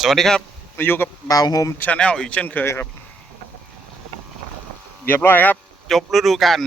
สวัสดีครับ มาอยู่กับบ่าวโฮมชาแนลอีกเช่นเคยครับเรียบร้อยครับ จบฤดูกาล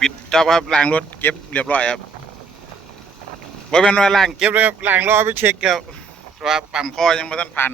ปิดจับครับล้างรถเก็บเรียบร้อยครับบ่เป็นว่าล้างเก็บเลยครับล้างรอไปเช็คครับว่าปั๊มคอยังไม่ทันผ่าน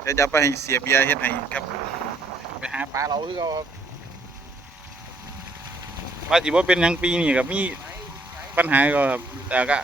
เดี๋ยวจะไปเสียเบียร์เฮ็ดให้ครับ ไปหาปลาเราคือเขาครับว่าสิว่าเป็นยังปีนี้กับมีปัญหาก็ครับแต่ก็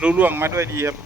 รู้ล่วงมาด้วยดีครับ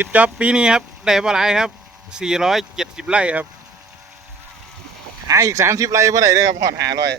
ปิดจอบปีนี้ครับ ได้ปลาไหลายครับ470ไร่ครับ หาอีก30ไร่ปลาไหลเลยครับหอดหาร้อย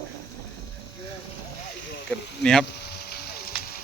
นี่ครับ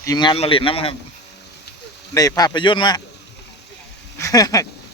ทีมงานมาเล่นน้ำครับ ได้ภาพยนตร์มา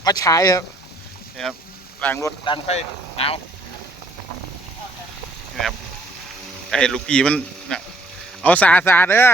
มาฉายครับนี่ครับล้างรถดังไฟหนาวนี่ครับไอ้ลูกพี่มัน เอาสาสาเด้อ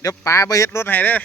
เดี๋ยวปลาไปเฮ็ดรถให้เด้อ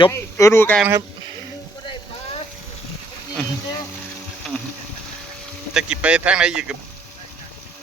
จบฤดูกาลครับจะกิบไปทางไหนอีกกับ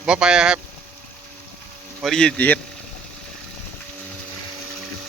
บ่ไปครับพอดีจะเฮ็ด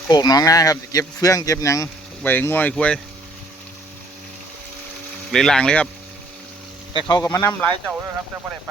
โคกหน้องนายครับเก็บเฟืองเก็บยังไว้ง่วยคุยเลยล่างเลยครับ แต่เขาก็มานั่หลายเจ้าด้วยครับแต่ไม่ได้ไป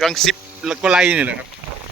ยังสิบแล้วก็ไล่นี่แหละครับ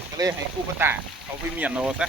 ก็เลยให้คู่ปตาเอาไปเมียนเอาซะ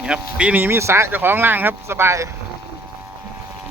นี่ครับปีนี้มีสะเจ้าของร่างครับสบาย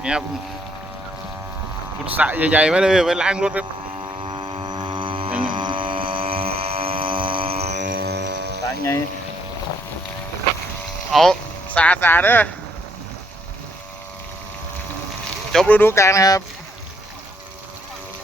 นี่ครับขุดสะใหญ่ๆไว้เลยไว้ล้างรถครับนี่สะใหญ่เอาสาสาเด้อจบฤดูกาลนะครับ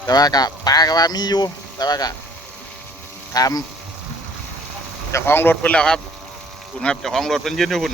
แต่ว่ากะปลากะว่ามีอยู่แต่ว่ากะถามเจ้องรถเพิ่นแล้วครับ คุณครับเจ้าของรถเพิ่นยืนอยู่คุณ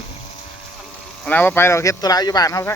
เราว่าไปเราเฮ็ดตัวระอยู่บ้านเขาซะ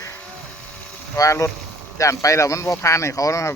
ว่ารถย่านไปแล้วมันว่าผ่านให้เขานะครับ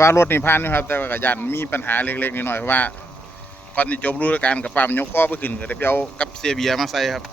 ว่ารถนี่ผ่านอยู่ครับ แต่ว่าก็ย่านมีปัญหาเล็กๆน้อยๆเพราะว่าก่อนที่จบฤดูกาลกับปั๊มยกข้อไปขึ้นก็ได้ไปเอากับเสียเบียมาใส่ครับ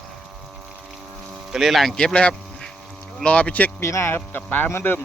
ก็เลยล้างเก็บเลยครับ รอไปเช็คปีหน้าครับกับปลาเหมือนเดิม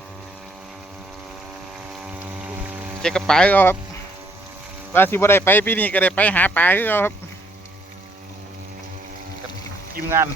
เช็คกับปลาเขาครับว่าสิบ่ได้ไปปีนี้ก็ได้ไปหาปลาคือเขาครับ ทีมงาน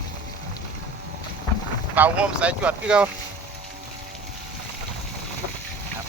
เป่าโฮมสายจวดที่เขาครับ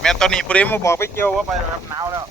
แม่นตอนนี้บริมาบอกไปเกี่ยวว่าไปแล้วครับหนาวแล้ว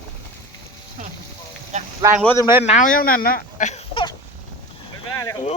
ล้างรถจำเลยหนาวยังนั่นเนาะโอ้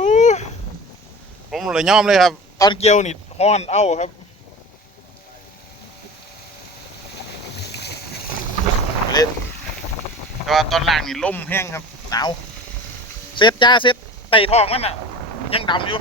ผมเลยยอมเลยครับ ตอนเกี่ยวนี่ฮ้อนเอ้าครับเล่น แต่ว่าตอนล่างนี่ลมแห้งครับ หนาวเสร็จจ้าเสร็จไต่ทองมันอะ ยังดำอยู่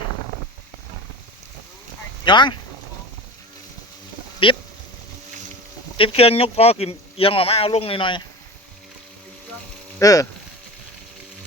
ย้องติดติดเครื่องยกท่อขึ้นเอียงออกมาเอาลงหน่อยๆเออ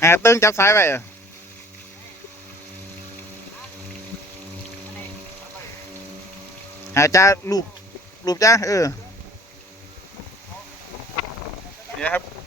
หาเติ้งจับสายไปอะหาจ้าลูกลูกจ้าเออเนี่ยครับ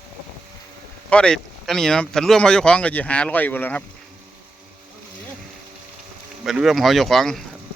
อได้อันนี้นะครับถันร่วมเขาเจ้าของก็จะหาร้อยหมดแล้วครับบันร่วมเขาเจ้าของ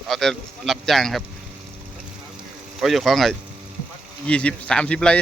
เอาแต่รับจ้างครับเขาเจ้าของก็ยี่สิบสามสิบไร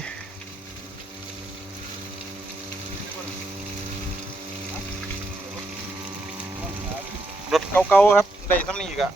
รถเก่าๆครับ ได้สำนี้ก็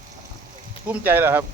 ภูมิใจแล้วครับ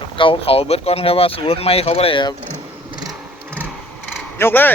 รเก่าเขาเบิดก่อนครับว่าสูรถใหม่เขาไม่ได้ครับ ยกเลย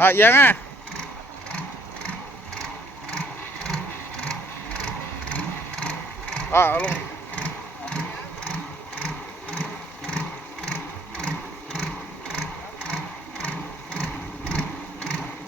อะยังอะอะลง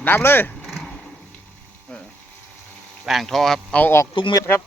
นับเลยเออล่งทอครับ เอาออกทุกเม็ดครับ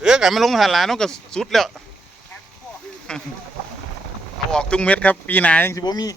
เออกันไม่ลงหันหลานน้องก็สุดแล้ว เอาออกทุกเม็ดครับ ปีหนายังสิบ่มี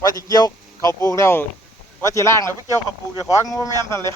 ว่าจะเกี่ยวเขาวปลูกแล้ว ว่าจะล่างแล้วไปเกี่ยวเขาวปลูกจะคว้างว่าแม่นทันเลย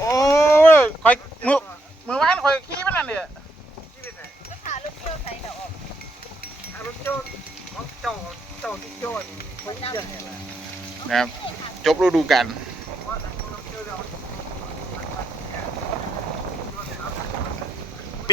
โอ้ยคอยมือมือวานคอยขี้มันนั่นเนี่ยก็หารถเที่ยวใส่เดี๋ยวออกรถโจ้ของเจ้าเจ้าที่โจ้นี่คนนั่งเจ้าเนี่ยแหละนะครับจบฤดูกาล ว่ารถโจ้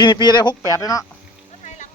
ปีนี้ปีได้หกแปดเลยเนาะรถไถหลัง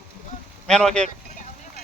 แม่นว่าเค้ก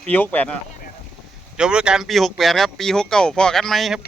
ปีหกแปดนะจบบริการปีหกแปดครับ ปีหกเก้าพอกันไหมครับ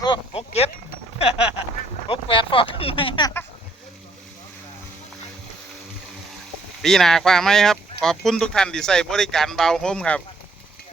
โอ้หกเจ็ดหกแปดพอกันไหมปีหน้าฟ้าไหมครับ ขอบคุณทุกท่านที่ใส่บริการเบาโฮมครับ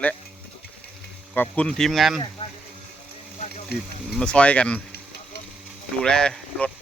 และขอบคุณทีมงานที่มาซอยกัน ดูแลรถ ลง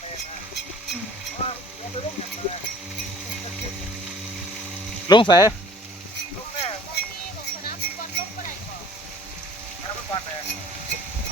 ใส่ ลูกแม่ ที่ของสนามฟุตบอลลงบ่ได้ก่อน แล้วก็ ลย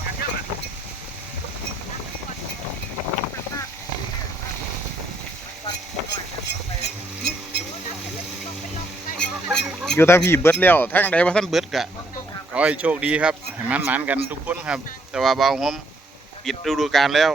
งานเที่ยวน่ะอยู่ทางพี่เบิดแล้วทางใดว่าท่านเบิดกะขอให้โชคดีครับให้มันหมานกันทุกคนครับ แต่ว่าเบาหมปิดฤดูกาลแล้ว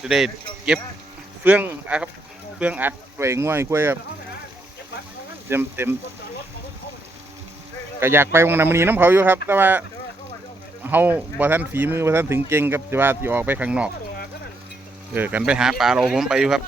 จะได้เก็บ เฟืองอะครับเฟืองอัดไว้ง่วยกล้วยครับเต็มเต็มก็อยากไปวงน้ำมันนีน้ำเขาอยู่ครับ แต่ว่าเฮาบ่ท่านฝีมือบ่ท่านถึงเก่งครับจะว่าจะออกไปข้างนอกเออกันไปหาปลาเราผมไปอยู่ครับ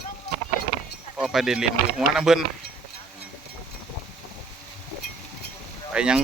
พอไปเด่นเล่นหัวน้ำเพิ่นไปยัง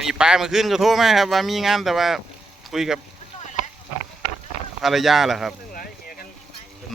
มีป้ามาขึ้นก็โทรมครับ ว่ามีงานแต่ว่าคุยกับภรรยาแหละครับ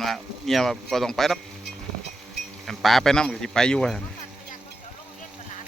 ว่าเมียว่าบ่ต้องไปหรอกกันป้าไปน้ำก็สิไปอยู่ว่าซั่น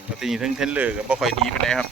ปกติทั้งเทนเลอร์ก็บ่ค่อยดีปานใดครับ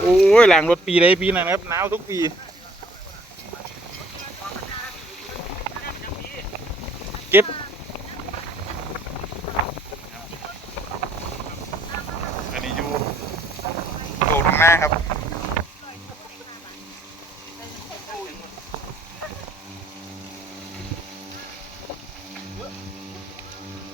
โอ้ยหลังรถปีใดปีนั้นครับหนาวทุกปีเก็บ อันนี้อยู่โกตรงหน้าครับ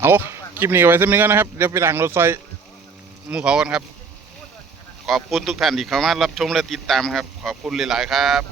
เอาคลิปนี้ไว้สักนิดก่อนนะครับ เดี๋ยวไปดังรถซอยมูเขากันครับ ขอบคุณทุกท่านที่เข้ามารับชมและติดตามครับ ขอบคุณหลาย ๆ ครับ